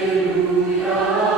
Alleluia.